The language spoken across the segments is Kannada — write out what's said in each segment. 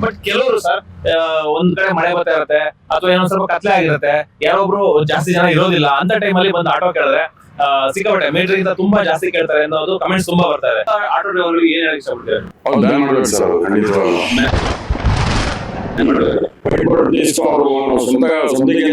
ಬಟ್ ಕೆಲವರು ಸರ್ ಒಂದ್ ಕಡೆ ಮಳೆ ಬರ್ತಾ ಇರುತ್ತೆ ಅಥವಾ ಏನೋ ಸ್ವಲ್ಪ ಕತ್ಲೆ ಆಗಿರುತ್ತೆ ಯಾರೊಬ್ರು ಜಾಸ್ತಿ ಜನ ಇರೋದಿಲ್ಲ ಅಂತ ಟೈಮಲ್ಲಿ ಬಂದು ಆಟೋ ಕೇಳಿದ್ರೆ ಸಿಕ್ಕಾಪಟ್ಟೆ ಮೀಟರ್ ಗಿಂತ ತುಂಬಾ ಜಾಸ್ತಿ ಕೇಳ್ತಾರೆ ಅನ್ನೋದು ಕಮೆಂಟ್ಸ್ ತುಂಬಾ ಬರ್ತಾ ಇದೆ. ಆಟೋ ಡ್ರೈವರ್ಗಳಿಗೆ ಏನ್ ಹೇಳಕ್ ಸ್ವಂತ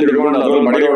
ಹಿಡ್ಕೊಂಡು ಅದ್ರಲ್ಲಿ ಮಡಿಗೆ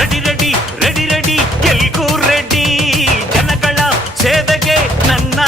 ರೆಡಿ ರೆಡಿ ರೆಡಿ ರೆಡಿ ಎಲ್ಗೂ ರೆಡಿ ಜನಗಳ ಸೇವೆಗೆ ನನ್ನ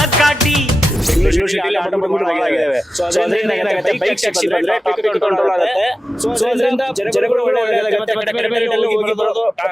ಗಾಡಿ ಸೊ ಅದರಿಂದ ಏನಾಗುತ್ತೆ? ಬೈಕ್ ಟ್ಯಾಕ್ಸಿ ಬಂದ್ರೆ ಟ್ರಾಫಿಕ್ ಕಂಟ್ರೋಲ್ ಆಗುತ್ತೆ. ಸೊ ಅದರಿಂದ ಜನಗಳು ಒಳ್ಳೆಯದಾಗುತ್ತೆ ಮತ್ತೆ ಕಡಿಮೆ ರೇಟಲ್ಲಿ ಹೋಗಿ ಬರೋದು ಆ,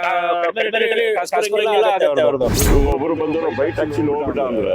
ಕಡಿಮೆ ರೇಟಲ್ಲಿ ಕಾಸ್ಕೋರಿಂಗ್ ಆಗುತ್ತೆ ಅವ್ರದ್ದು. ಒಬ್ಬರು ಬಂದವರು ಬೈಕ್ ಟ್ಯಾಕ್ಸಿಲಿ ಹೋಗ್ಬಿಟ್ಟ ಅಂದ್ರೆ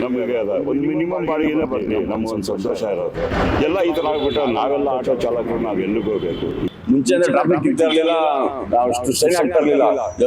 ನಮಗೆ ಅದ. ಒಂದು ಮಿನಿಮಮ್ ಬಾಡಿಗೆನೇ ಬರ್ಲಿ ನಮ್ಗೊಂದು ಸಂತೋಷ ಇರೋದು ಎಲ್ಲ ಈ ತರ ಆಗ್ಬಿಟ್ರೆ ನಾವೆಲ್ಲ ಆಟೋ ಚಾಲಕರು ನಾವ್ ಎಲ್ಲಿಗೆ ಹೋಗ್ಬೇಕು? ಮುಂಚೆ ಅಂದ್ರೆ ಟ್ರಾಫಿಕ್ ಇರ್ತಾ ಇರ್ಲಿಲ್ಲ. ನಾವು ಆಗ್ತಾ ಇರ್ಲಿಲ್ಲ.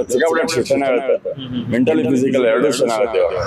ಸಿಕ್ಕಾಪಟ್ಟೆ ಮೆಂಟಲಿ ಫಿಸಿಕಲ್ ಎರಡೂ ಇವಾಗ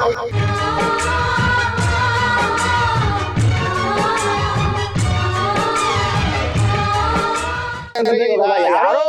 ಯಾರೋ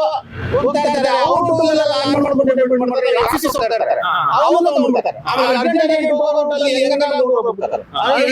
ಹೋಗ್ತಾ ಇದ್ದಾರೆ ಅವ್ರು ಟೂ ವೀಲರ್ ಆನ್ ಮಾಡ್ಬಿಟ್ಟು ಡ್ರೈವ್ ಮಾಡ್ತಾರೆ ಆಫೀಸ್ ಹೋಗ್ತಾ ಇರ್ತಾರೆ. ಅವನು ತಗೊಂಡ್ಬಿಡ್ತಾರೆ ಆಮೇಲೆ ಅರ್ಜೆಂಟ್ ಆಗಿ ಹೋಗೋದ್ರಲ್ಲಿ ಹೆಂಗನ್ನ ಹೋಗ್ಬಿಡ್ತಾರೆ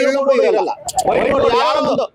ಹೇಳೋದು ಇರಲ್ಲ. ವೈಟ್ ಬೋರ್ಡ್ ಯಾರೋ ಒಂದು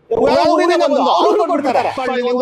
ಊರಿಂದ ಬಂದು ಅವ್ರು ಕೊಡ್ಬಿಡ್ತಾರೆ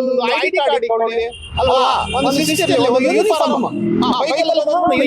ಒಂದು ಐಡಿ ಕಾರ್ಡ್ ಇಟ್ಕೊಳ್ಳಿ ಅಲ್ವಾ? ಒಂದು ಸಿಸ್ಟಮ್ ಒಂದು ಯೂನಿಫಾರ್ಮ್ ಬೈಕ್ ಎಲ್ಲ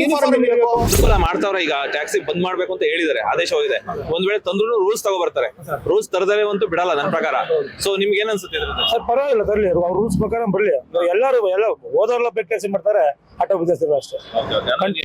ಯೂನಿಫಾರ್ಮ್ ಇರಬೇಕು. ಅನುಕೂಲ ಮಾಡ್ತಾವ್ರೆ ಈಗ ಟ್ಯಾಕ್ಸಿ ಬಂದ್ ಮಾಡ್ಬೇಕು ಅಂತ ಹೇಳಿದ್ದಾರೆ. ಆದೇಶ ಹೋಗಿದೆ. ಒಂದ್ ವೇಳೆ ತಂದ್ರು ರೂಲ್ಸ್ ತಗೋ ಬರ್ತಾರೆ ರೂಲ್ಸ್ ತರದೇ ಅಂತೂ ಬಿಡಲ್ಲ ನನ್ನ ಪ್ರಕಾರ. ಸೊ ನಿಮ್ಗೆ ಏನ್ ಅನ್ಸುತ್ತೆ? ಸರ್ ಪರವಾಗಿಲ್ಲ ತರಲಿ. ಅವ್ರ ರೂಲ್ಸ್ ಪ್ರಕಾರ ಬರಲಿ. ಎಲ್ಲರೂ ಎಲ್ಲ ಓದೋರ್ಲ ಬೆಕ್ ಕೆಲಸ ಮಾಡ್ತಾರೆ ಆಟೋ ಬಿಸ್ನೆಸ್ ಅಷ್ಟೇ.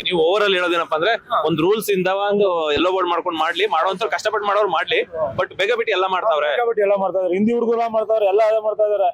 ನೀವು ಓವರ್ ಆಲ್ ಹೇಳೋದೇನಪ್ಪ ಅಂದ್ರೆ ಒಂದ್ ರೂಲ್ಸ್ ಇಂದ ಒಂದು ಎಲ್ಲೋ ಬೋರ್ಡ್ ಮಾಡ್ಕೊಂಡು ಮಾಡ್ಲಿ ಮಾಡೋಂತ ಕಷ್ಟಪಟ್ಟು ಮಾಡೋರು ಮಾಡ್ಲಿ ಬಟ್ ಬೇಗ ಬಿಟ್ಟು ಎಲ್ಲ ಮಾಡ್ತಾವ್ರೆ? ಬಿಟ್ಟು ಎಲ್ಲ ಮಾಡ್ತಾ ಇದಾರೆ. ಹಿಂದಿ ಹುಡುಗರು ಮಾಡ್ತಾವ್ರೆ ಎಲ್ಲ ಅದೇ ಮಾಡ್ತಾ ಇದಾರೆ.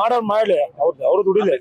ಮಾಡೋರು ಮಾಡ್ಲಿ ಅವ್ರು ಅವ್ರು ದುಡಿಲಿ.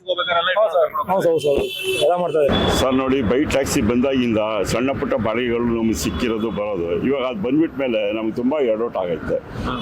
ಹೌದು ಹೌದು ಹೌದು ಹೌದು ಎಲ್ಲ ಮಾಡ್ತಾ ಸರ್ ನೋಡಿ ಬೈಕ್ ಟ್ಯಾಕ್ಸಿ ಬಂದಾಗಿಂದ ಸಣ್ಣ ಪುಟ್ಟ ಬಾಡಿಗೆಗಳು ನಮ್ಗೆ ಸಿಕ್ಕಿರೋದು ಬರೋದು. ಇವಾಗ ಅದು ಬಂದ್ಬಿಟ್ಟ ಮೇಲೆ ನಮ್ಗೆ ತುಂಬಾ ಎಡೌಟ್ ಆಗುತ್ತೆ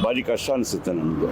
ಭಾರಿ ಕಷ್ಟ ಅನಿಸುತ್ತೆ ನಮ್ಗೆ.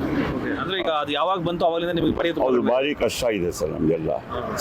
ಅಂದ್ರೆ ಈಗ ಅದು ಯಾವಾಗ ಬಂತು ಅವಾಗಿಂದ ನಿಮಗೆ ಪಡೆಯೋದು ಭಾರಿ ಕಷ್ಟ ಇದೆ ಸರ್ ನಮ್ಗೆಲ್ಲ.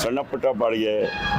ಸಣ್ಣ ಪುಟ್ಟ ಬಾಡಿಗೆ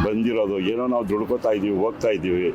ಬಂದಿರೋದು. ಏನೋ ನಾವು ದುಡ್ಕೋತಾ ಇದೀವಿ, ಹೋಗ್ತಾ ಇದೀವಿ.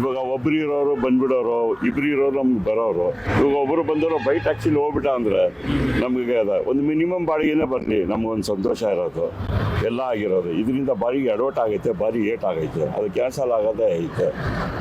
ಇವಾಗ ಒಬ್ರು ಇರೋರು ಬಂದ್ಬಿಡೋರು, ಇಬ್ರು ಇರೋರು ನಮ್ಗೆ ಬರೋರು. ಇವಾಗ ಒಬ್ರು ಬಂದವರು ಬೈ ಟ್ಯಾಕ್ಸಿಲಿ ಹೋಗ್ಬಿಟ್ಟ ಅಂದ್ರೆ ನಮಗೆ ಅದ. ಒಂದು ಮಿನಿಮಮ್ ಬಾಡಿಗೆನೇ ಬರಲಿ ನಮ್ಗೊಂದು ಸಂತೋಷ ಇರೋದು. ಎಲ್ಲ ಆಗಿರೋದು. ಇದರಿಂದ ಬಾಡಿಗೆ ಎಡವಟ್ ಆಗೈತೆ ಭಾರಿ ಏಟ್ ಆಗೈತೆ. ಅದು ಕ್ಯಾನ್ಸಲ್ ಆಗೋದೇ ಐತೆ.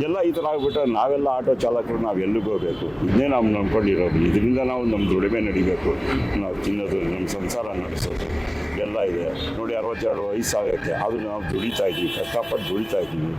ಎಲ್ಲ ಈ ಥರ ಆಗ್ಬಿಟ್ರೆ ನಾವೆಲ್ಲ ಆಟೋ ಚಾಲಕರು ನಾವು ಎಲ್ಲಿಗೆ ಹೋಗ್ಬೇಕು? ಇದನ್ನೇ ನಾವು ನಂಬ್ಕೊಂಡಿರೋದು ಇದರಿಂದ ನಾವು ನಮ್ಮ ದುಡಿಮೆ ನಡಿಬೇಕು. ನಾವು ತಿನ್ನೋದು ನಮ್ಮ ಸಂಸಾರ ನಡೆಸೋದು. ಎಲ್ಲ ಇದೆ. ನೋಡಿ, ಅರವತ್ತೆರಡು ವಯಸ್ಸಾಗೈತೆ ಆದರೂ ನಾವು ದುಡಿತಾ ಇದ್ದೀವಿ, ಕಷ್ಟಪಟ್ಟು ದುಡಿತಾ ಇದ್ದೀವಿ.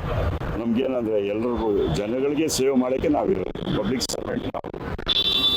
ಏನಂದ್ರೆ ಎಲ್ರಿಗೂ ಜನಗಳಿಗೆ ಸೇವ್ ಮಾಡೋಕ್ಕೆ ನಾವಿರೋದು. ಪಬ್ಲಿಕ್ ಸರ್ವೆಂಟ್ ನಾವು.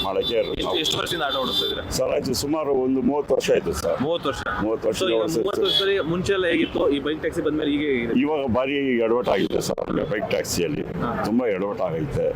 ಮಾಡೋಕ್ಕೆ ಎಷ್ಟು ವರ್ಷದಿಂದ ಆಟೋ ಓಡಿಸ್ತಿದ್ರೆ ಸರ್ ಆಯ್ತು ಸುಮಾರು ಒಂದು ಮೂವತ್ತು ವರ್ಷ ಆಯ್ತು ಸರ್. ಮೂವತ್ತು ವರ್ಷ. ಮೂವತ್ತು ವರ್ಷ ಮೂವತ್ತು ವರ್ಷದಲ್ಲಿ ಮುಂಚೆ ಎಲ್ಲ ಹೇಗಿತ್ತು? ಈ ಬೈಕ್ ಟ್ಯಾಕ್ಸಿ ಬಂದ್ಮೇಲೆ ಈಗ ಹೇಗಿದೆ? ಇವಾಗ ಭಾರಿ ಎಡವಟ್ ಆಗಿದೆ ಸರ್ ಬೈಕ್ ಟ್ಯಾಕ್ಸಿಯಲ್ಲಿ ತುಂಬ ಎಡವಟ್ ಆಗೈತೆ.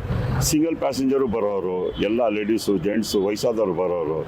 ಸಿಂಗಲ್ ಪ್ಯಾಸೆಂಜರು ಬರೋರು ಎಲ್ಲ ಲೇಡೀಸು ಜೆಂಟ್ಸು ವಯಸ್ಸಾದವರು ಬರೋರು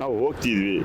ನಾವು ಹೋಗ್ತಿದ್ವಿ.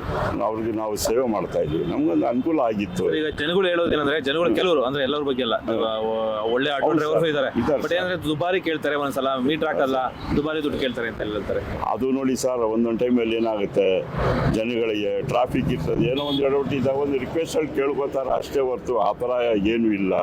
ಅವ್ರಿಗೆ ನಾವು ಸೇವೆ ಮಾಡ್ತಾ ಇದ್ವಿ. ನಮ್ಗೊಂದು ಅನುಕೂಲ ಆಗಿತ್ತು. ಈಗ ಜನಗಳು ಹೇಳೋದೇನಂದ್ರೆ ಜನಗಳು ಕೆಲವರು ಅಂದ್ರೆ ಎಲ್ಲರ ಬಗ್ಗೆ ಎಲ್ಲ ಒಳ್ಳೆ ಆಟೋ ಡ್ರೈವರ್ ಡ್ರೈವರ್ಸ್ ಇದ್ದಾರೆ. ಬಟ್. ಏನಂದ್ರೆ ದುಬಾರಿ ಕೇಳ್ತಾರೆ ಒಂದ್ಸಲ ಮೀಟರ್ ಹಾಕಲ್ಲ ದುಬಾರಿ ದುಡ್ಡು ಕೇಳ್ತಾರೆ ಅಂತ ಅದು ನೋಡಿ ಸರ್ ಒಂದೊಂದು ಟೈಮಲ್ಲಿ ಏನಾಗುತ್ತೆ ಜನಗಳಿಗೆ ಟ್ರಾಫಿಕ್ ಇರ್ತದೆ. ಏನೋ ಒಂದು ಎಡವಟ್ಟು ಇದ್ದಾಗ ಒಂದು ರಿಕ್ವೆಸ್ಟಲ್ಲಿ ಕೇಳ್ಕೊತಾರೆ ಅಷ್ಟೇ ಹೊರತು ಆ ಥರ ಏನೂ ಇಲ್ಲ.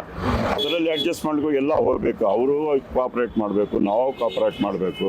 ಅದರಲ್ಲಿ ಅಡ್ಜಸ್ಟ್ ಮಾಡ್ಕೊ ಎಲ್ಲ ಹೋಗಬೇಕು. ಅವರು ಕಾಪ್ರೇಟ್ ಮಾಡಬೇಕು ನಾವು ಕಾಪ್ರೇಟ್ ಮಾಡಬೇಕು.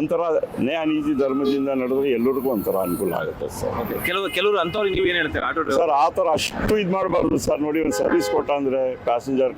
ಒಂಥರ ನ್ಯಾಯ ನೀತಿ ಧರ್ಮದಿಂದ ನಡೆದ್ರೆ ಎಲ್ಲರಿಗೂ ಒಂಥರ ಅನುಕೂಲ ಆಗುತ್ತೆ ಸರ್. ಕೆಲವು ಕೆಲವರು ಅಂಥವ್ರಿಗೆ ನೀವು ಏನು ಹೇಳ್ತೀರಾ? ಆಟೋ ಸರ್ ಆ ಥರ ಅಷ್ಟು ಇದು ಮಾಡಬಾರ್ದು ಸರ್. ನೋಡಿ ಒಂದು ಸರ್ವಿಸ್ ಕೊಟ್ಟ ಅಂದರೆ ಪ್ಯಾಸೆಂಜರ್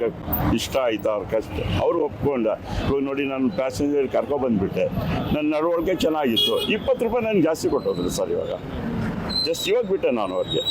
ಇಷ್ಟ ಆಯ್ತಾ ಅವ್ರ ಕಷ್ಟ? ಅವರು ಒಪ್ಕೊಂಡ. ಇವಾಗ ನೋಡಿ ನಾನು ಪ್ಯಾಸೆಂಜರ್ ಕರ್ಕೊಬಂದ್ಬಿಟ್ಟೆ ನನ್ನ ನಡವಳಿಕೆ ಚೆನ್ನಾಗಿತ್ತು. ಇಪ್ಪತ್ತು ರೂಪಾಯಿ ನಾನು ಜಾಸ್ತಿ ಕೊಟ್ಟೋದ್ರು ಸರ್ ಇವಾಗ. ಜಸ್ಟ್ ಇವಾಗ ಬಿಟ್ಟೆ ನಾನು ಅವ್ರಿಗೆ.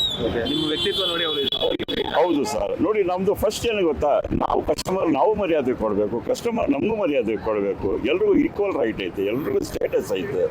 ನಿಮ್ಮ ವ್ಯಕ್ತಿತ್ವ ನೋಡಿ ಅವರು ಹೌದು ಸರ್. ನೋಡಿ ನಮ್ಮದು ಫಸ್ಟ್ ಏನು ಗೊತ್ತಾ? ನಾವು ಕಸ್ಟಮರ್ ನಾವು ಮರ್ಯಾದೆ ಕೊಡಬೇಕು. ಕಸ್ಟಮರ್ ನಮಗೂ ಮರ್ಯಾದೆ ಕೊಡಬೇಕು. ಎಲ್ರಿಗೂ ಈಕ್ವಲ್ ರೈಟ್ ಐತೆ. ಎಲ್ರಿಗೂ ಸ್ಟೇಟಸ್ ಐತೆ.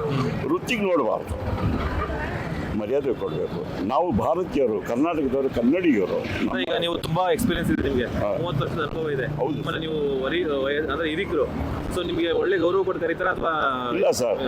ವೃತ್ತಿಗೆ ನೋಡಬಾರ್ದು. ಮರ್ಯಾದೆ ಕೊಡಬೇಕು. ನಾವು ಭಾರತೀಯರು ಕರ್ನಾಟಕದವರು ಕನ್ನಡಿಗರು. ಈಗ ನೀವು ತುಂಬಾ ಎಕ್ಸ್ಪೀರಿಯನ್ಸ್ ಇದೆ ನಿಮಗೆ. ಮೂವತ್ತು ವರ್ಷದ ಅನುಭವ ಇದೆ. ಹೌದು ಆಮೇಲೆ ನೀವು ವರಿ ಅಂದ್ರೆ ಹಿರಿಕರು. ಸೊ ನಿಮಗೆ ಒಳ್ಳೆ ಗೌರವ ಕೊಟ್ಟು ಕರೀತಾರ ಅಥವಾ? ಇಲ್ಲ ಸರ್.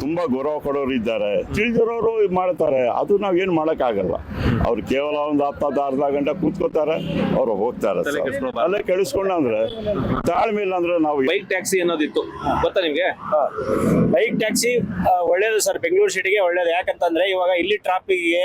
ತುಂಬಾ ಗೌರವ ಕೊಡೋರು ಇದ್ದಾರೆ. ತಿಳಿದಿರೋರು ಮಾಡ್ತಾರೆ. ಅದು ನಾವು ಏನು ಮಾಡೋಕ್ಕಾಗಲ್ಲ. ಅವ್ರು ಕೇವಲ ಒಂದು ಹತ್ತು ಅರ್ಧ ಗಂಟೆ ಕೂತ್ಕೋತಾರೆ ಅವ್ರು ಹೋಗ್ತಾರೆ ಅಲ್ಲೇ ಕೆಡಿಸ್ಕೊಂಡು ಅಂದ್ರೆ ತಾಳ್ಮೆ ಇಲ್ಲ ಅಂದ್ರೆ ನಾವು ಬೈಕ್ ಟ್ಯಾಕ್ಸಿ ಅನ್ನೋದಿತ್ತು. ಗೊತ್ತಾ ನಿಮ್ಗೆ? ಬೈಕ್ ಟ್ಯಾಕ್ಸಿ ಒಳ್ಳೇದು ಸರ್. ಬೆಂಗಳೂರು ಸಿಟಿಗೆ ಒಳ್ಳೇದು. ಯಾಕಂತಂದ್ರೆ ಇವಾಗ ಇಲ್ಲಿ ಟ್ರಾಫಿಕ್ಗೆ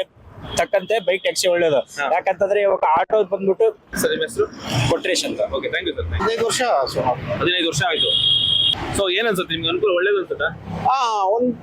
ತಕ್ಕಂತೆ ಬೈಕ್ ಟ್ಯಾಕ್ಸಿ ಒಳ್ಳೇದು. ಯಾಕಂತಂದ್ರೆ ಇವಾಗ ಆಟೋ ಬಂದ್ಬಿಟ್ಟು ಸರ್ ನಿಮ್ಮ ಹೆಸರು? ಕೊಟ್ರೇಶ್ ಅಂತ. ಓಕೆ ಥ್ಯಾಂಕ್ ಯು ಸರ್ ಹದಿನೈದು ವರ್ಷ ಸುಮಾರು ಹದಿನೈದು ವರ್ಷ ಆಯ್ತು. ಸೊ ಏನ್ ಅನ್ಸುತ್ತೆ? ನಿಮ್ಗೆ ಅನುಕೂಲ ಒಳ್ಳೇದು ಅನ್ಸುತ್ತಾ? ಆ ಒಂದ್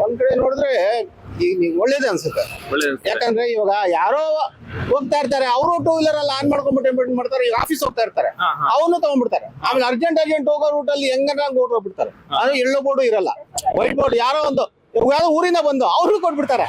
ಒಂದ್ ಕಡೆ ನೋಡಿದ್ರೆ ಈಗ ನೀವು ಒಳ್ಳೇದೇ ಅನ್ಸುತ್ತೆ. ಒಳ್ಳೇದು ಅನ್ಸುತ್ತೆ. ಯಾಕಂದ್ರೆ ಇವಾಗ ಯಾರೋ ಹೋಗ್ತಾ ಇರ್ತಾರೆ. ಅವರು ಟೂ ವೀಲರ್ ಅಲ್ಲಿ ಆನ್ ಮಾಡ್ಕೊಂಡ್ಬಿಟ್ಟು ಏನ್ ಮಾಡ್ತಾರೆ. ಈಗ ಆಫೀಸ್ ಹೋಗ್ತಾ ಇರ್ತಾರೆ. ಹಾ, ಹಾ. ಅವನು ತಗೊಂಡ್ಬಿಡ್ತಾರೆ. ಆಮೇಲೆ ಅರ್ಜೆಂಟ್ ಅರ್ಜೆಂಟ್ ಹೋಗೋ ರೂಟ್ ಅಲ್ಲಿ ಹೆಂಗನ ಓಡ್ ಹೋಗ್ಬಿಡ್ತಾರೆ ಅದು ಎಳ್ಳು ಬೋರ್ಡ್ ಇರಲ್ಲ. ವೈಟ್ ಬೋರ್ಡ್ ಯಾರೋ ಒಂದು ಯಾವ್ದೋ ಊರಿಂದ ಬಂದು ಅವ್ರು ಕೊಟ್ಬಿಡ್ತಾರೆ.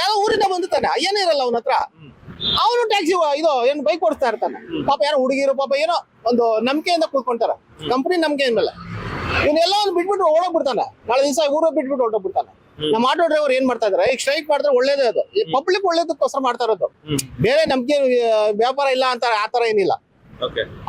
ಯಾವ್ದೋ ಊರಿಂದ ಬಂದು ತಾನೆ ಏನೇ ಇರಲ್ಲ ಅವನ ಹತ್ರ. ಅವನು ಟ್ಯಾಕ್ಸಿ ಇದು ಏನು ಬೈಕ್ ಓಡಿಸ್ತಾ ಇರ್ತಾನೆ. ಪಾಪ ಯಾರೋ ಹುಡುಗಿರು ಪಾಪ ಏನೋ ಒಂದು ನಂಬಿಕೆಯಿಂದ ಕೂತ್ಕೊಂತಾರೆ. ಕಂಪನಿ ನಂಬಿಕೆ ಮೇಲೆ ಇವನ್ನೆಲ್ಲ ಒಂದು ಬಿಟ್ಬಿಟ್ಟು ಓಡೋಗ್ಬಿಡ್ತಾನೆ. ನಾಳೆ ದಿವಸ ಊರು ಬಿಟ್ಬಿಟ್ಟು ಹೊರಟೋಗ್ಬಿಡ್ತಾನೆ. ನಮ್ಮ ಆಟೋ ಡ್ರೈವರ್ ಏನ್ ಮಾಡ್ತಾ ಇದಾರೆ? ಈಗ ಸ್ಟ್ರೈಕ್ ಮಾಡಿದ್ರೆ ಒಳ್ಳೇದೇ ಅದು. ಪಬ್ಲಿಕ್ ಒಳ್ಳೇದಕ್ಕೋಸ್ಕರ ಮಾಡ್ತಾ ಇರೋದು. ಬೇರೆ ನಂಬಿಕೆ ವ್ಯಾಪಾರ ಇಲ್ಲ ಅಂತ ಆತರ ತರ ಏನಿಲ್ಲ.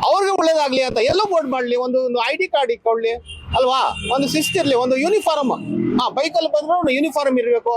ಅವ್ರಿಗೆ ಒಳ್ಳೇದಾಗ್ಲಿ ಅಂತ ಎಲ್ಲೋ ಬೋರ್ಡ್ ಮಾಡ್ಲಿ. ಒಂದು ಒಂದು ಐ ಡಿ ಕಾರ್ಡ್ ಇಟ್ಕೊಳ್ಳಿ. ಅಲ್ವಾ? ಒಂದು ಶಿಸ್ತಿರ್ಲಿ ಒಂದು ಯೂನಿಫಾರ್ಮ್ ಆ ಬೈಕಲ್ಲಿ ಬಂದ್ರೆ ಯೂನಿಫಾರ್ಮ್ ಇರಬೇಕು.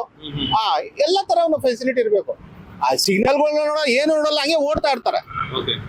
ಆ ಎಲ್ಲ ತರ ಒಂದು ಫೆಸಿಲಿಟಿ ಇರಬೇಕು. ಆ ಸಿಗ್ನಲ್ಗಳು ನೋಡೋ ಏನು ನೋಡಲ್ಲ ಹಂಗೆ ಓಡ್ತಾ ಇರ್ತಾರೆ.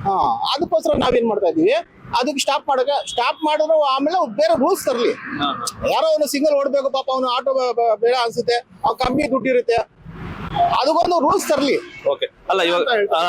ಹಾ ಅದಕ್ಕೋಸ್ಕರ ನಾವೇನ್ ಮಾಡ್ತಾ ಇದೀವಿ ಅದಕ್ಕೆ ಸ್ಟಾಪ್ ಮಾಡಕ್ಕೆ ಸ್ಟಾಪ್ ಮಾಡಿದ್ರು ಆಮೇಲೆ ಬೇರೆ ರೂಲ್ಸ್ ತರಲಿ. ಯಾರೋ ಒಂದು ಸಿಗ್ನಲ್ ಓಡ್ಬೇಕು ಪಾಪ ಅವನು ಆಟೋ ಬೇಡ ಅನ್ಸುತ್ತೆ ಅವ್ನು ಕಮ್ಮಿ ದುಡ್ಡಿರುತ್ತೆ. ಅದಕ್ಕೊಂದು ರೂಲ್ಸ್ ತರಲಿ. ಓಕೆ ಅಲ್ಲ ಇವಾಗ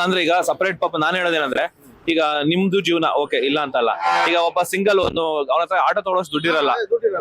ಅಂದ್ರೆ ಈಗ ಸಪರೇಟ್ ಪಾಪ ನಾನು ಹೇಳೋದೇನಂದ್ರೆ ಈಗ ನಿಮ್ದು ಜೀವನ ಓಕೆ ಇಲ್ಲ ಅಂತಲ್ಲ. ಈಗ ಒಬ್ಬ ಸಿಂಗಲ್ ಒಂದು ಅವನ ಹತ್ರ ಆಟೋ ತಗೊಳ್ಳೋಷ್ಟು ದುಡ್ಡಿರಲ್ಲ.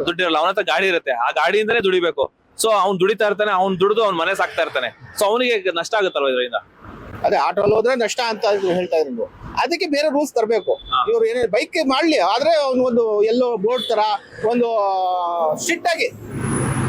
ದುಡ್ಡಿರಲ್ಲ. ಅವನ ಹತ್ರ ಗಾಡಿ ಇರುತ್ತೆ. ಆ ಗಾಡಿಯಿಂದಲೇ ದುಡಿಬೇಕು. ಸೊ ಅವ್ನು ದುಡಿತಾ ಇರ್ತಾನೆ ಅವ್ನು ದುಡಿದು ಅವ್ನ ಮನೆ ಸಾಕ್ತಾ ಇರ್ತಾನೆ. ಸೊ ಅವನಿಗೆ ನಷ್ಟ ಆಗುತ್ತಲ್ವ ಇದರಿಂದ? ಅದೇ ಆಟೋಲ್ಲಿ ಹೋದ್ರೆ ನಷ್ಟ ಅಂತ ಹೇಳ್ತಾ ಇದ್ರು. ಅದಕ್ಕೆ ಬೇರೆ ರೂಲ್ಸ್ ತರಬೇಕು. ಇವ್ರು ಏನೇ ಬೈಕ್ ಮಾಡ್ಲಿ ಆದ್ರೆ ಅವ್ನು ಒಂದು ಎಲ್ಲೋ ಬೋರ್ಡ್ ತರ ಒಂದು ಸ್ಟ್ರಿಕ್ಟ್ ಆಗಿ.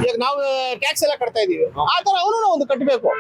ಈಗ ನಾವು ಟ್ಯಾಕ್ಸ್ ಎಲ್ಲ ಕಟ್ತಾ ಇದೀವಿ ಆ ತರ ಅವನು ಒಂದು ಕಟ್ಟಬೇಕು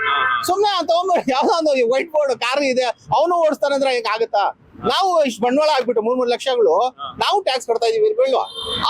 ಸುಮ್ನೆ ಅಂತ ಯಾವ್ದೋ ಒಂದು ವೈಟ್ ಬೋರ್ಡ್ ಕಾರ್ ಇದೆ ಅವನು ಓಡಿಸ್ತಾನೆ ಅಂದ್ರೆ ಈಗ ಆಗುತ್ತಾ? ನಾವು ಇಷ್ಟು ಬಂಡವಾಳ ಆಗ್ಬಿಟ್ಟು ಮೂರ್ ಮೂರ್ ಲಕ್ಷಗಳು ನಾವು ಟ್ಯಾಕ್ಸ್ ಕಟ್ತಾ ಇದೀವಿ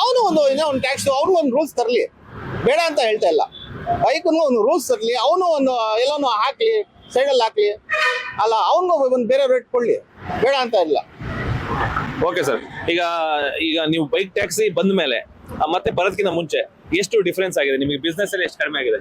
ಅವನು ಒಂದು ಏನೋ ಒಂದು ಟ್ಯಾಕ್ಸ್ ಅವ್ರು ಒಂದು ರೂಲ್ಸ್ ತರಲಿ. ಬೇಡ ಅಂತ ಹೇಳ್ತಾ ಇಲ್ಲ. ಬೈಕ್ನು ಒಂದು ರೂಲ್ಸ್ ತರಲಿ. ಅವನು ಒಂದು ಎಲ್ಲಾನು ಹಾಕ್ಲಿ ಸೈಡಲ್ಲಿ ಹಾಕ್ಲಿ. ಅಲ್ಲ ಅವನು ಒಂದು ಬೇರೆ ರೇಟ್ ಕೊಡ್ಲಿ. ಬೇಡ ಅಂತ ಇಲ್ಲ. ಓಕೆ ಸರ್ ಈಗ ಈಗ ನೀವು ಬೈಕ್ ಟ್ಯಾಕ್ಸಿ ಬಂದ ಮೇಲೆ ಮತ್ತೆ ಬರೋದಕ್ಕಿಂತ ಮುಂಚೆ ಎಷ್ಟು ಡಿಫ್ರೆನ್ಸ್ ಆಗಿದೆ? ನಿಮಗೆ ಬಿಸ್ನೆಸ್ ಅಲ್ಲಿ ಎಷ್ಟು ಕಡಿಮೆ ಆಗಿದೆ?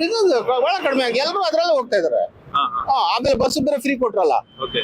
ಬಿಸ್ನೆಸ್ ಬಹಳ ಕಡಿಮೆ ಆಗಿದೆ ಎಲ್ಲರೂ ಅದ್ರಲ್ಲೇ ಹೋಗ್ತಾ ಇದಾರೆ. ಆಮೇಲೆ ಬಸ್ ಬೇರೆ ಫ್ರೀ ಕೊಟ್ರಲ್ಲ. ಓಕೆ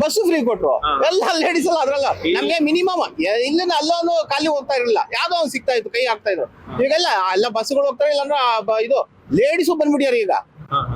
ಬಸ್ ಫ್ರೀ ಕೊಟ್ರು. ಎಲ್ಲ ಲೇಡೀಸ್ ಎಲ್ಲ ಅದ್ರಲ್ಲ. ನಮ್ಗೆ ಮಿನಿಮಮ್ ಇಲ್ಲಿಂದ ಅಲ್ಲೂ ಖಾಲಿ ಹೋಗ್ತಾ ಇರಲಿಲ್ಲ. ಯಾವ್ದೋ ಒಂದು ಸಿಗ್ತಾ ಇತ್ತು ಕೈ ಆಗ್ತಾ ಇದ್ರು. ಈಗೆಲ್ಲ ಎಲ್ಲ ಬಸ್ಗಳು ಹೋಗ್ತಾರೆ ಇಲ್ಲಾಂದ್ರೆ ಇದು ಲೇಡೀಸು ಬಂದ್ಬಿಟ್ಯಾರ ಈಗ.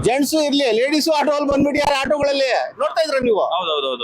ಜೆಂಟ್ಸ್ ಇರ್ಲಿ ಲೇಡೀಸ್ ಆಟೋ ಬಂದ್ಬಿಟ್ಯಾರ ಆಟೋಗಳಲ್ಲಿ. ನೋಡ್ತಾ ಇದ್ರ ನೀವು?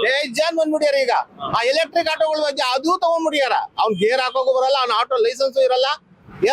ಏ ಬೇಜಾನ್ ಬಂದ್ಬಿಟ್ಯಾರ ಈಗ. ಆ ಎಲೆಕ್ಟ್ರಿಕ್ ಆಟೋಗಳ ಬಗ್ಗೆ ಅದು ತಗೊಂಡ್ಬಿಟ್ಯಾರ. ಅವ್ನ್ ಗೇರ್ ಹಾಕೋಕು ಬರಲ್ಲ ಅವ್ನ ಆಟೋ ಲೈಸೆನ್ಸ್ ಇರಲ್ಲ.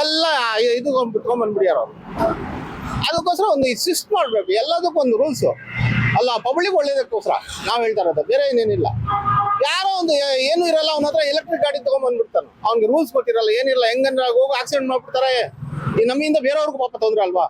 ಎಲ್ಲ ಇದು ತಗೊಂಡ್ ಬಂದ್ಬಿಟ್ಯಾರ ಅವ್ರು. ಅದಕ್ಕೋಸ್ಕರ ಒಂದು ಸಿಸ್ಟ್ ಮಾಡ್ಬೇಕು. ಎಲ್ಲದಕ್ಕೂ ಒಂದು ರೂಲ್ಸ್ ಅಲ್ಲ ಪಬ್ಲಿಕ್ ಒಳ್ಳೇದಕ್ಕೋಸ್ಕರ ನಾವ್ ಹೇಳ್ತಾ ಇರೋದು ಬೇರೆ ಏನೇನಿಲ್ಲ. ಯಾರೋ ಒಂದು ಏನು ಇರಲ್ಲ ಅವನ ಹತ್ರ ಎಲೆಕ್ಟ್ರಿಕ್ ಗಾಡಿ ತಗೊಂಡ್ ಬಂದ್ಬಿಡ್ತಾನೆ. ಅವ್ನಿಗೆ ರೂಲ್ಸ್ ಕೊಟ್ಟಿರಲ್ಲ ಏನಿಲ್ಲ ಹೆಂಗಂದ್ರೆ ಹೋಗಿ ಆಕ್ಸಿಡೆಂಟ್ ಮಾಡ್ಬಿಡ್ತಾರೆ. ಈ ನಮ್ಮಿಂದ ಬೇರೆಯವ್ರಿಗೂ ಪಾಪ ತೊಂದ್ರೆ ಅಲ್ವಾ?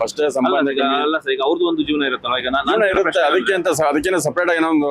ಫಸ್ಟ್ ಅಲ್ಲ ಈಗ ಅಲ್ಲ ಸರ್ ಈಗ ಅವ್ರದ್ದು ಒಂದು ಜೀವನ ಇರುತ್ತಲ್ಲ ಈಗ ನಾನು ಇರುತ್ತೆ ಅದಕ್ಕೆ ಅಂತ ಅದಕ್ಕೆ ಸಪ್ರೇಟ್ ಆಗಿ ಒಂದು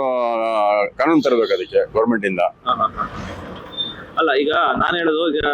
ಕಾನೂನು ತರಬೇಕು ಅದಕ್ಕೆ ಗೌರ್ಮೆಂಟ್ ಇಂದ. ಹಾ, ಹಾ, ಹಾ. ಅಲ್ಲ ಈಗ ನಾನು ಹೇಳೋದು ಈಗ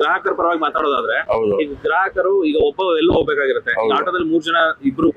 ಗ್ರಾಹಕರ ಪರವಾಗಿ ಮಾತಾಡೋದಾದ್ರೆ ಈಗ ಗ್ರಾಹಕರು ಈಗ ಒಬ್ಬ ಎಲ್ಲೋ ಹೋಗ್ಬೇಕಾಗಿರುತ್ತೆ. ಆಟೋದಲ್ಲಿ ಮೂರ್ ಜನ ಇಬ್ರು.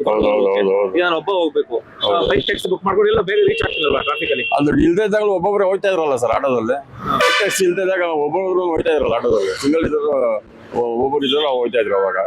ಈಗ ನಾನು ಒಬ್ಬ ಹೋಗ್ಬೇಕು. ಬೈಕ್ ಟ್ಯಾಕ್ಸಿ ಬುಕ್ ಮಾಡ್ಕೊಂಡು ಎಲ್ಲ ಬೇಗ ರೀಚ್ ಆಗ್ತಿರಲ್ಲ ಟ್ರಾಫಿಕ್ ಅಲ್ಲಿ? ಅಂದ್ರೆ ಇಲ್ದೇ ಇದ್ದಾಗ ಒಬ್ಬೊಬ್ರು ಹೋಗ್ತಾ ಇದ್ರಲ್ಲ ಸರ್ ಆಟೋದಲ್ಲಿ? ಟ್ಯಾಕ್ಸಿ ಇಲ್ದೇ ಇದ್ದಾಗ ಒಬ್ಬೊಬ್ರು ಹೋಗ್ತಾ ಇದ್ರಲ್ಲ ಆಟೋದಲ್ಲಿ? ಸಿಂಗಲ್ ಇದ್ರು ಒಬ್ಬೊಬ್ರು ಇದ್ರು ಹೋಗ್ತಾ ಇದ್ರು ಅವಾಗ.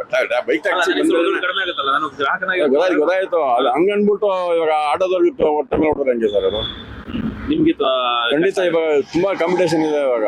ಬೈಕ್ ಟ್ಯಾಕ್ಸಿ ಗೊತ್ತಾಯ್ತು ಅದು ಹಂಗ ಅನ್ಬಿಟ್ಟು ಇವಾಗ ಆಟೋದಲ್ಲಿ ಹೊಟ್ಟೆ ಮೇಲೆ ಹೊಡ್ತಾರೆ ಹಂಗೆ ಸರ್ ಅದು? ನಿಮ್ಗೆ ಖಂಡಿತ ಇವಾಗ ತುಂಬಾ ಕಾಂಪಿಟೇಷನ್ ಇದೆ ಇವಾಗ.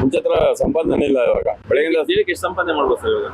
ಮುಂಚೆ ಹತ್ರ ಸಂಪಾದನೆ ಇಲ್ಲ ಇವಾಗ. ಬೆಳಗಿಂದ ದಿನಕ್ಕೆ ಎಷ್ಟು ಸಂಪಾದನೆ ಮಾಡ್ಬೋದು ಸರ್ ಇವಾಗ?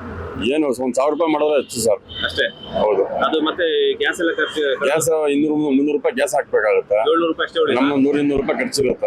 ಏನು ಒಂದ್ ಸಾವಿರ ರೂಪಾಯಿ ಮಾಡೋದ್ರೆ ಹೆಚ್ಚು ಸರ್. ಅಷ್ಟೇ? ಹೌದು. ಅದು ಮತ್ತೆ ಗ್ಯಾಸ್ ಎಲ್ಲ ಖರ್ಚು ಗ್ಯಾಸ್ ಇನ್ನೂರು ಮುನ್ನೂರು ರೂಪಾಯಿ ಗ್ಯಾಸ್ ಹಾಕ್ಬೇಕಾಗುತ್ತೆ. ಏಳ್ನೂರು ರೂಪಾಯಿ ಅಷ್ಟೇ ನಮ್ಮ ನೂರ ಇನ್ನೂರು ರೂಪಾಯಿ ಖರ್ಚಿರುತ್ತೆ.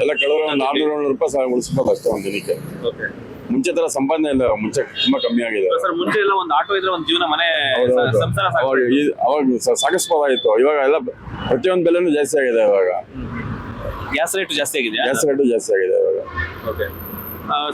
ಎಲ್ಲ ಕೆಲವರು ಒಂದು ಆರ್ನೂರು ಏಳ್ನೂರು ರೂಪಾಯಿ ಸಹ ಉಳಿಸ್ಬೋದು ಅಷ್ಟೇ ಒಂದು ದಿನಕ್ಕೆ. ಓಕೆ. ಮುಂಚೆ ತರ ಸಂಪಾದನೆ ಇಲ್ಲ ಮುಂಚೆ ತುಂಬಾ ಕಮ್ಮಿ ಆಗಿದೆ. ಸರ್ ಮುಂಚೆ ಎಲ್ಲ ಒಂದು ಆಟೋ ಇದ್ರೆ ಒಂದು ಜೀವನ ಮನೆ ಹೌದು, ಸ- ಹೌದು. ಸಂಸಾರ ಅವಾಗ. ಈ- ಅವಾಗ ಸ- ಸಾಗಿಸ್ಬೋದಾಗಿತ್ತು. ಇವಾಗ ಎಲ್ಲ ಪ್ರತಿಯೊಂದು ಬೆಲೆನೂ ಜಾಸ್ತಿ ಆಗಿದೆ ಇವಾಗ. ಗ್ಯಾಸ್ ರೇಟ್ ಜಾಸ್ತಿ ಆಗಿದೆ ಗ್ಯಾಸ್ ರೇಟು ಜಾಸ್ತಿ ಆಗಿದೆ ಇವಾಗ. ಓಕೆ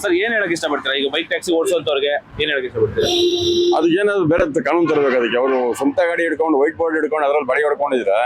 ಸರ್ ಏನ್ ಹೇಳಕ್ ಇಷ್ಟಪಡ್ತೀರಾ? ಈಗ ಬೈಕ್ ಟ್ಯಾಕ್ಸಿ ಓಡಿಸೋಂತವ್ರಿಗೆ ಏನ್ ಹೇಳಕ್ ಇಷ್ಟಪಡ್ತೀರಾ? ಅದು ಏನಾದ್ರು ಬೇರೆ ಕಾನೂನು ತರಬೇಕು ಅದಕ್ಕೆ. ಅವರು ಸ್ವಂತ ಗಾಡಿ ಹಿಡ್ಕೊಂಡು ವೈಟ್ ಬೋರ್ಡ್ ಹಿಡ್ಕೊಂಡು ಅದ್ರಲ್ಲಿ ಬಡಿ ಹೊಡ್ಕೊಂಡಿದ್ರೆ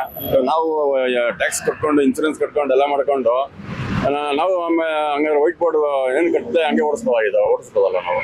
ನಾವು ಟ್ಯಾಕ್ಸ್ ಕಟ್ಕೊಂಡು ಇನ್ಸೂರೆನ್ಸ್ ಕಟ್ಕೊಂಡು ಎಲ್ಲ ಮಾಡ್ಕೊಂಡು ನಾವು ಒಮ್ಮೆ ಹಂಗಾದ್ರೆ ವೈಟ್ ಬೋರ್ಡ್ ಏನ್ ಕಟ್ಟಿದೆ ಹಂಗೆ ಓಡಿಸ್ಬೋದಾಗಿದೆ ಓಡಿಸ್ಬೋದಲ್ಲ ನಾವು.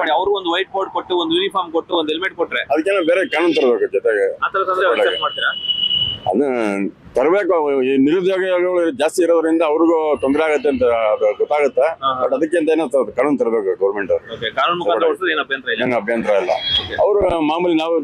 ಮಾಡಿ ಅವರು ಒಂದು ವೈಟ್ ಬೋರ್ಡ್ ಕೊಟ್ಟು ಒಂದು ಯೂನಿಫಾರ್ಮ್ ಕೊಟ್ಟು ಒಂದು ಹೆಲ್ಮೆಟ್ ಕೊಟ್ರೆ ಅದಕ್ಕೆ ಬೇರೆ ಕಾನೂನು ತರಬೇಕು ಜೊತೆಗೆ. ಆ ತರ ತಂದ್ರೆ ಮಾಡ್ತೀರಾ? ಅದನ್ನ ತರಬೇಕು ಈ ನಿರುದ್ಯೋಗಿಗಳು ಜಾಸ್ತಿ ಇರೋದ್ರಿಂದ ಅವ್ರಿಗೂ ತೊಂದರೆ ಆಗುತ್ತೆ ಅಂತ ಗೊತ್ತಾಗುತ್ತೆ. ಬಟ್ ಅದಕ್ಕಿಂತ ಏನೋ ಕಾನೂನು ತರಬೇಕು ಗೌರ್ಮೆಂಟ್ ಏನು ಅಭ್ಯಂತರ ಇಲ್ಲ? ಅವ್ರು ಮಾಮೂಲಿ ನಾವು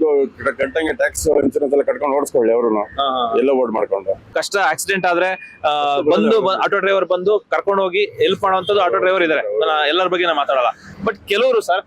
ಕಟ್ಟಂಗೆ ಟ್ಯಾಕ್ಸ್ ಇನ್ಸೂರೆನ್ಸ್ ಎಲ್ಲ ಕಟ್ಕೊಂಡು ಓಡಿಸ್ಕೊಳ್ಳಿ ಅವರು. ಎಲ್ಲ ಓಡ್ ಮಾಡ್ಕೊಂಡು. ಕಷ್ಟ ಆಕ್ಸಿಡೆಂಟ್ ಆದ್ರೆ ಬಂದು ಆಟೋ ಡ್ರೈವರ್ ಬಂದು ಕರ್ಕೊಂಡು ಹೋಗಿ ಹೆಲ್ಪ್ ಮಾಡುವಂತದ್ದು ಆಟೋ ಡ್ರೈವರ್ ಇದಾರೆ. ಎಲ್ಲರ ಬಗ್ಗೆ ನಾನು ಮಾತಾಡಲ್ಲ. ಬಟ್ ಕೆಲವರು ಸರ್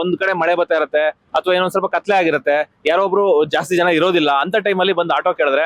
ಒಂದ್ ಕಡೆ ಮಳೆ ಬರ್ತಾ ಇರುತ್ತೆ ಅಥವಾ ಏನೋ ಸ್ವಲ್ಪ ಕತ್ಲೆ ಆಗಿರುತ್ತೆ ಯಾರೋ ಒಬ್ರು ಜಾಸ್ತಿ ಜನ ಇರೋದಿಲ್ಲ ಅಂತ ಟೈಮಲ್ಲಿ ಬಂದು ಆಟೋ ಕೇಳಿದ್ರೆ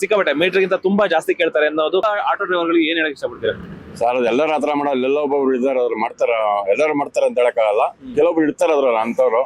ಸಿಕ್ಕಾಪಟ್ಟೆ ಮೀಟರ್ಗಿಂತ ತುಂಬಾ ಜಾಸ್ತಿ ಕೇಳ್ತಾರೆ ಅನ್ನೋದು ಆಟೋ ಡ್ರೈವರ್ಗಳಿಗೆ ಏನ್ ಹೇಳಕ್ ಇಷ್ಟಪಡ್ತೀರಾ? ಸರ್ ಅದು ಎಲ್ಲರ ಹತ್ರ ಮಾಡೋ ಎಲ್ಲ ಒಬ್ಬೊಬ್ರು ಇದ್ದಾರೆ ಅವ್ರು ಮಾಡ್ತಾರ ಎಲ್ಲರೂ ಮಾಡ್ತಾರೆ ಅಂತ ಹೇಳಕ್ಕಾಗಲ್ಲ. ಕೆಲವೊಬ್ರು ಇರ್ತಾರೆ ಅದ್ರಲ್ಲ ಅಂತವ್ರು.